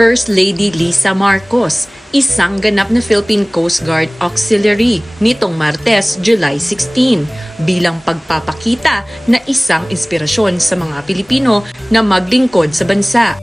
First Lady Lisa Marcos, isang ganap na Philippine Coast Guard Auxiliary nitong Martes, July 16, bilang pagpapakita na isang inspirasyon sa mga Pilipino na maglingkod sa bansa.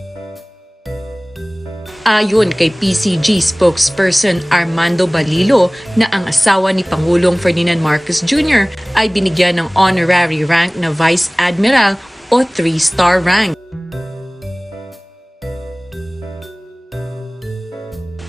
Ayon kay PCG spokesperson Armando Balilo na ang asawa ni Pangulong Ferdinand Marcos Jr. ay binigyan ng honorary rank na Vice Admiral o 3-star rank.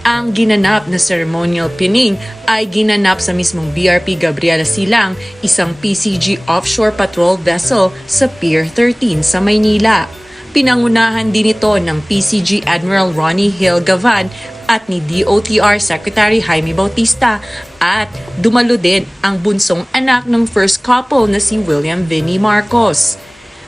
Ang ginanap na ceremonial pinning ay ginanap sa mismong BRP Gabriela Silang, isang PCG offshore patrol vessel sa Pier 13 sa Maynila. Pinangunahan din ito ng PCG Admiral Ronnie Hill Gavan at ni DOTR Secretary Jaime Bautista at dumalo din ang bunsong anak ng first couple na si William Vinnie Marcos.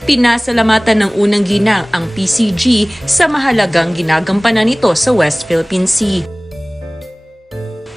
Pinasalamatan ng unang ginang ang PCG sa mahalagang ginagampanan nito sa West Philippine Sea.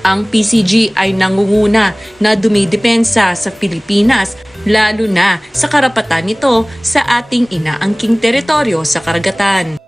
Ang PCG ay nangunguna na dumidepensa sa Pilipinas lalo na sa karapatan nito sa ating inaangking teritoryo sa karagatan.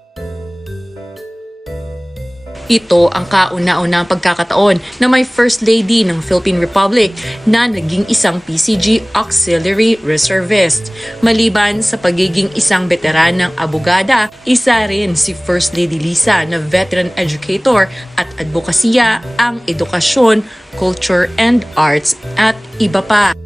Ito ang kauna-unang pagkakataon na may First Lady ng Philippine Republic na naging isang PCG Auxiliary Reservist. Maliban sa pagiging isang veteranang abogada, isa rin si First Lady Lisa na veteran educator at advokasya ang edukasyon, culture and arts at iba pa.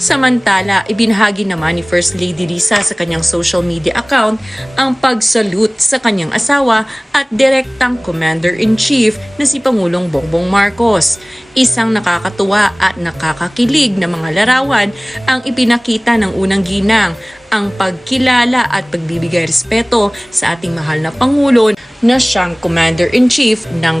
Samantala, ibinahagi naman ni First Lady Lisa sa kanyang social media account ang pagsalute sa kanyang asawa at direktang Commander-in-Chief na si Pangulong Bongbong Marcos. Isang nakakatuwa at nakakakilig na mga larawan ang ipinakita ng unang ginang ang pagkilala at pagbibigay respeto sa ating mahal na Pangulo na siyang Commander-in-Chief ng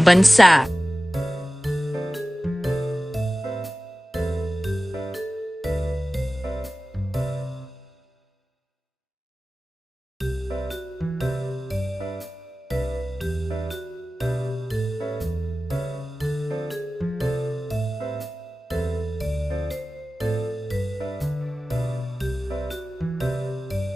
bansa.